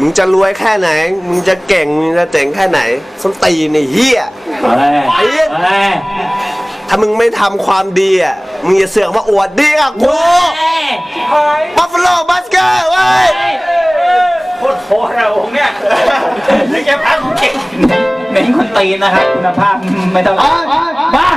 มึงจะรวยแค่ไหน มึงจะเก่ง มึงจะเจ๋งแค่ไหนส้นตีนไอ้เหี้ยอะไรไอ้เหี้ยอะไรถ้ามึงไม่ทำความดีอะ มึงอย่าเสือกมาอวดดีอะกูบัฟฟาโลบัสเกอร์เว้ยโคตรโหดอะองค์เนี่ยนี่แกพักเก่งเหม็นคนตีนนะครับคุณภาพไม่เท่าไหร่บ้า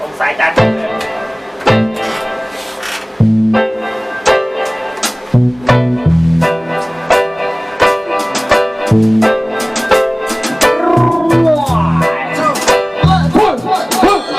องสายจ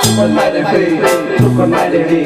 านคนไม่ได้ฟรีทุกคนไม่ได้ดี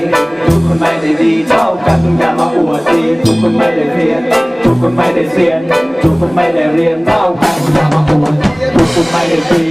ทุกคนไม่ได้ดีเท่ากันมึงอย่ามาอวดดีทุกคนไม่ได้เพียนทุกคนไม่ได้เสียนทุกคนไม่ได้เรียนเท่ากันมึงอย่ามาอวดทุกคนไม่ได้ฟรี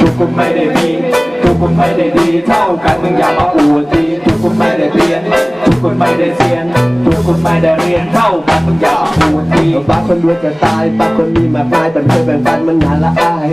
ทุกคนไม่ได้มีทุกคนไม่ได้ดีเท่ากันมึงอย่ามาอวดดีทุกคนไม่ได้เรียนทุกคนไม่ได้เสียนทุกคนไม่ได้เรียนเท่ากันมึงอย่ามาอวดดีบางคนรวยจะตายบางคนมีมากมายแต่เคยแบ่งปันมันนานละอาย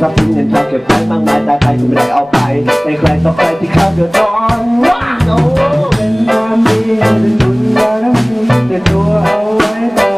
ทรัพย์สินเงินทอง เก็บไว้มากมายแต่ใครก็ไม่ได้เอาไปในใครต่อใครที่เขาเดือดร้อนว้าวเป็นความดีเป็นบุญบารมีแต่ตัวเอาไว้ต่อ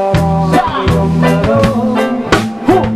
รองยมมาลง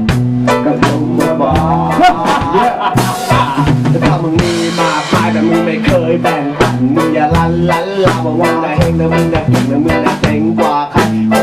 กับยมมาบอกถ้ามึงมีมากมายแต่มึงไม่เคยแบ่งปันมึงอย่าลันลันลาว่าว่าน่ะเฮงนะมึงน่ะเก่งนะมึงน่ะเจ๋งกว่าใคร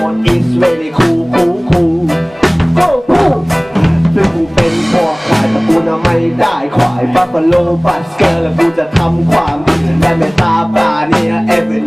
on is really cool cool ไม่ได้ควายบัฟฟาโลบัสเกอร์และกูจะทำความดีและไม่ตาปลาเนี่ยเอเวน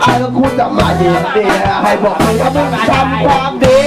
ไอ้แล้วกูจะมาดีดีให้บอกมึงว่ามึงทำความดี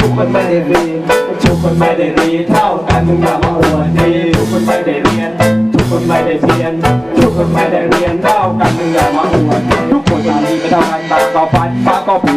ทุกคนไม่ได้เรียนทุกคนไม่ได้ดีเท่ากันมึงอย่ามาอวดดีทุกคนไม่ได้เรียน ทุกคนไม่ได้เพียน ทุกคนไม่ได้เรียนเท่ากันมึงอย่ามาอวดทุกคนต่ามีไม่เท่ากัน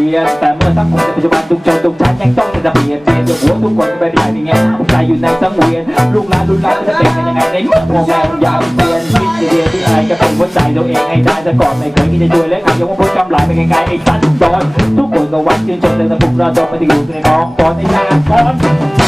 ลี่ยนแต่เมื่อสังคมในปัจจุบันทุกชนทุกชั้นยังต้องจะเปลี่ยนเปลี่ยนเดี๋ยวหัวทุกคนไปได้ยังไงใจอยู่ในสังเวียนลูกหลานรุ่นหลานจะเป็นยังไงในเมื่อพ่อแม่อยากเปลี่ยนคิดจะเรียนที่อะไรก็เป็นหัวใจตัวเองให้ได้แต่ก่อนไม่เคยคิดจะช่วยและขายยกว่าพ้นกำไรไปไกลๆไอ้สัตว์จอนทุกคนก็วัดชื่นชมในสมุกระดมมาที่อยู่ในน้องก่อนในงานก่อน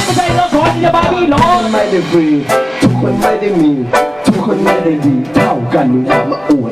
ไม่ใช่เราสอนที่จะบ้าพี่น้องไม่ได้ฟรีทุกคนไม่ได้มีทุกคนไม่ได้ดีเท่ากันมึงอย่ามาอวด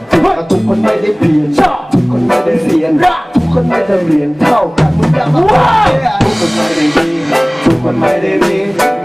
ทุกคนไม่ได้เปลี่ยนทุกคนไม่ได้เสียนทุก คนไม่ได้เรียนเท่ากันมึงอย่ามาอวดทุกคนไม่ได้ดีทุกคนไม่ได้ดี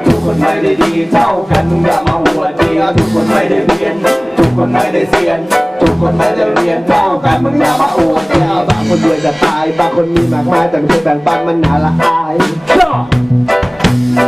ทุกคนไม่ได้ดีเท่ากันมึงอย่ามาอวดีทุกคนไม่ได้เรียนทุกคนไม่ได้เสียนทุกคนไม่ได้เรียนเท่ากันมึงอย่ามาอวดดีบางคนรวยจะตายบางคนมีมากมายแต่ไม่เคยแบ่งปันมันน่าละอาย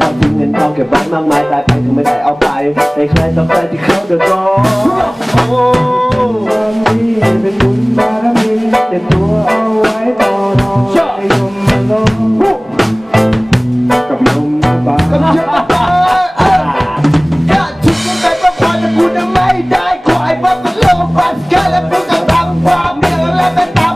ทรัพย์สินเงินทองเก็บไว้มากมายต่ใครถึงไม่ได้เอาไปในใครต่อใครที่เขาเดือดร้อนความดีเป็นบุญ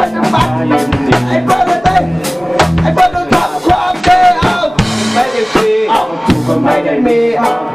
ดีและเป็นตามบาดีไอ้บ้าเลยไอ้บ้าต้องทำความดีเอาไม่ได้ฟรีทุกคนไม่ได้มี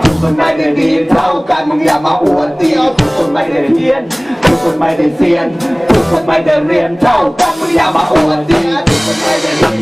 ทุกคนไม่ได้ดีเท่ากันมึงอย่ามาอวดดีทุกคนไม่ได้เพี้ยนทุกคนไม่ได้เสียนทุกคนไม่ได้เรียนเท่ากันมึงอย่ามาอวดดีทุกคนไม่ได้ดี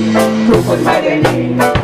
ทุกคนไม่ได้ดี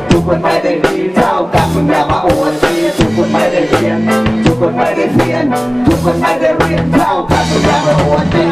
ทุกคนไม่ได้ดีเท่ากันมึงอย่ามาอวดดีทุกคนไม่ได้เพี้ยนทุกคนไม่ได้เพี้ยนทุกคนไม่ได้เรียนเท่ากันมึงอย่ามาอวดดี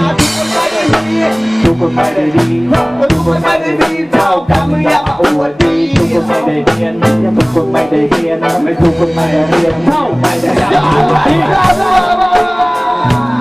ทุกคนไม่ได้ดีทุกคนไม่ได้ดีเท่ากันมึงอย่ามาอวดดีทุกคนไม่ได้เรียนทุกคนไม่ได้เรียนไม่ทุกคนไม่ได้เรียนเท่าไม่ได้อย่าอวดดี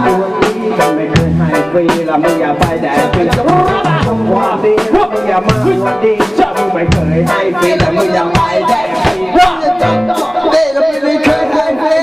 ตันี้ก็ไม่เคยให้ฟรีละมึงอย่าไปแต่ฟรีทำความดีมึงอย่ามาอวดดีมึงไม่เคยให้ฟรีแต่มึงอย่าไปแต่ฟรีเด้แล้วมึงไม่เคยให้ฟรี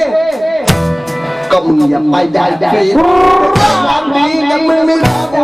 ก็มึงอย่าไปได้ฟรีความดีแต่มึงไม่ทำ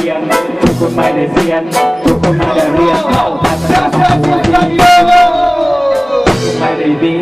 เรียน ทุกคนไม่ได้เรียน ทุกคนไม่ได้เรียนเท่ากันอย่ามาอวดดีไม่ได้ดี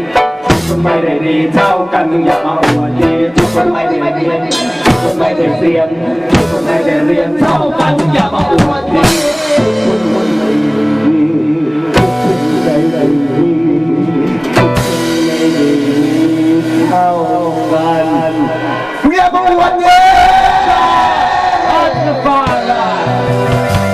ทุกคนไม่ได้ดีเท่ากันมึงอย่ามาอวดดีทุกคนไม่ได้เรียนทุกคนไม่ได้เรียนทุกคนไม่ได้เรียนเท่ากันมึงอย่ามาอวดดี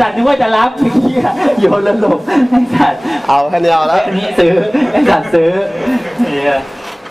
สัตว์นึกว่าจะรับไอ้เหี้ยโยนแล้วหลบไอ้สัตว์เอาแค่นี้เอาแล้ว อันนี้ซื้อไอ้สัตว์ซื้อ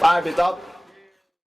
ไปปิดจ๊อบ